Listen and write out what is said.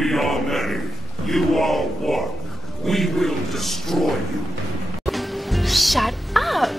We are many. You are one. We will destroy you. Shut up!